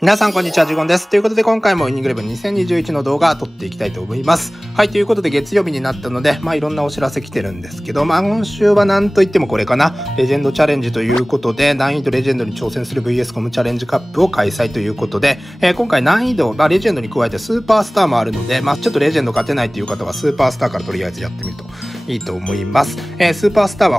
皆さんこんにちは、ジュゴンです。ということで今回もイニングレブン2021の動画を撮っていきたいと思います。はい、ということで月曜日になったので、まあいろんなお知らせ来てるんですけど、まあ今週は何と言ってもこれかな、レジェンドチャレンジということで、難易度レジェンドに挑戦する VS コムチャレンジカップを開催ということで、えー、今回難易度、まあレジェンドに加えてスーパースターもあるので、まあちょっとレジェンド勝てないという方はスーパースターからとりあえずやってみるといいと思います。えー、スーパースターは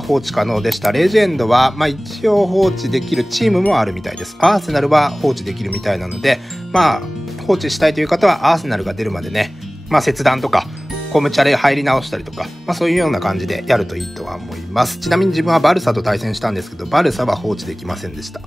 放置可能でした。レジェンドは、まあ一応放置できるチームもあるみたいです。アーセナルは放置できるみたいたいなので、まあ、放置したいという方はアーセナルが出るまでね、まあ、切断とか、コムチャレ入り直したりとか、まあ、そういうような感じでやるといいとは思います。ちなみに自分はバルサと対戦したんですけど、バルサは放置できませんでした。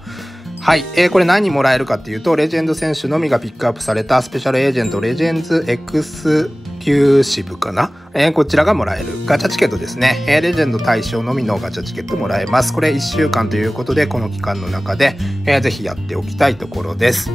はい、えー、これ何もらえるかっていうと、レジェンド選手のみがピックアップされたスペシャルエージェント、レジェンズ X 9支部かな、えー、こちらがもらえる。ガチャチケットですね、えー、レジェンド対象のみのガチャチケットもらえます。これ1週間ということでこの期間の中で、えー、ぜひやっておきたいところです。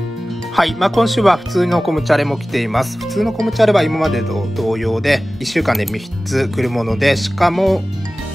はい、まあ、今週は普通のコムチャレも来ています。普通のコムチャレは今までと同様で1週間で3つ来るものでしかも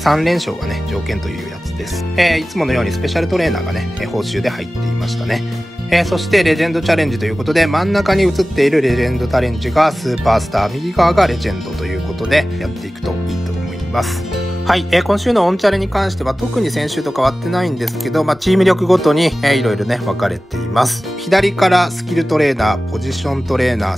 3連勝がね条件というやつです、えー、いつものようにスペシャルトレーナーがね報酬で入っていましたね、えー、そしてレジェンドチャレンジということで真ん中に映っているレジェンドチャレンジがスーパースター右側がレジェンドということでやっていくといいと思います。はい、えー、今週のオンチャレに関しては特に先週と変わってないんですけど、まあ、チーム力ごとに、えー、いろいろね分かれています。左からスキルトレーナーポジショントレーナー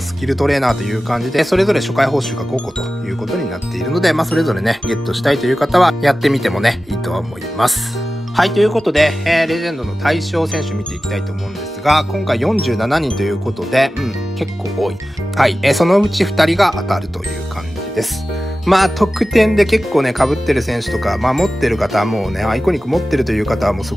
スキルトレーナーという感じでそれぞれ初回報酬が5個ということになっているので、まあ、それぞれねゲットしたいという方はやってみてもねいいとは思います。はい、ということで、えー、レジェンドの対象選手見ていきたいと思うんですが、今回47人ということで、うん、結構多い。はい、えー、そのうち2人が当たるという感じ。です。まあ得点で結構ねかぶってる選手とか、まあ、持ってる方はもうねアイコニック持ってるという方はもうそ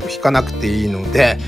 こ引かなくていいので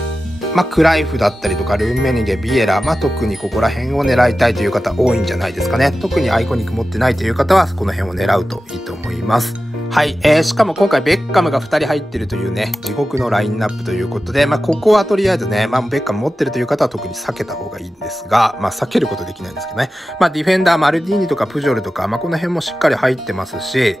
まあ、クライフだったりとかルーンメニゲビエラ、まあ、特にここら辺を狙いたいという方多いんじゃないですかね特にアイコニック持ってないという方はこの辺を狙うといいと思いますはい、えー、しかも今回ベッカムが2人入ってるというね、地獄のラインナップということで、まあ、ここはとりあえずね、まあ、ベッカム持ってるという方は特に避けた方がいいんですが、まあ、避けることできないんですけどね。まあ、ディフェンダー、マルディーニとかプジョルとか、まあ、この辺もしっかり入ってますし、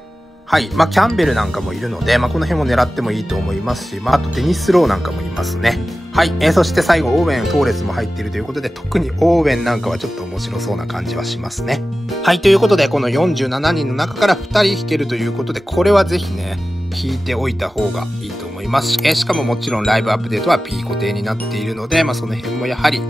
はい。まあ、キャンベルなんかもいるので、まあ、この辺も狙ってもいいと思いますし、まあ、あとデニス・ローなんかもいますね。はい。えー、そして最後、オーウェン、トーレスも入っているということで、特にオーウェンなんかはちょっと面白そうな感じはしますね。はい、ということで、この47人の中から2人引けるということで、これはぜひね、引いておいた方がいいと思います。えしかももちろんライブアップデートは P 固定になっているので、まあ、その辺もやはり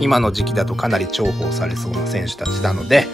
今の時期だとかなり重宝されそうな選手たちなので、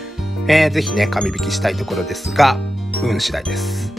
えー、ぜひね、紙引きしたいところですが、運次第です。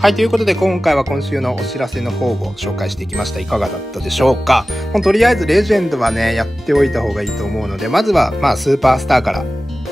はい、ということで今回は今週のお知らせの方を紹介していきました。いかがだったでしょうか？とりあえずレジェンドはね、やっておいた方がいいと思うので、まずはまあスーパースターから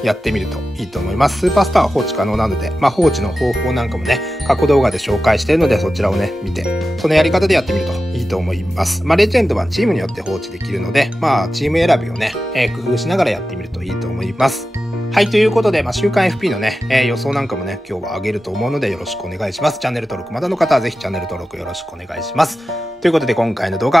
やってみるといいと思います。スーパースターは放置可能なので、まあ、放置の方法なんかもね、過去動画で紹介しているので、そちらをね、見て、そのやり方でやってみるといいと思います。まあ、レジェンドはチームによって放置できるので、まあ、チーム選びをね、えー、工夫しながらやってみるといいと思います。はい、ということで、まあ、週刊 FP のね、えー、予想なんかもね、今日は上げると思うのでよろしくお願いします。チャンネル登録まだの方はぜひチャンネル登録よろしくお願いします。ということで今回の動画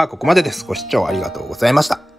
はここまでです。ご視聴ありがとうございました。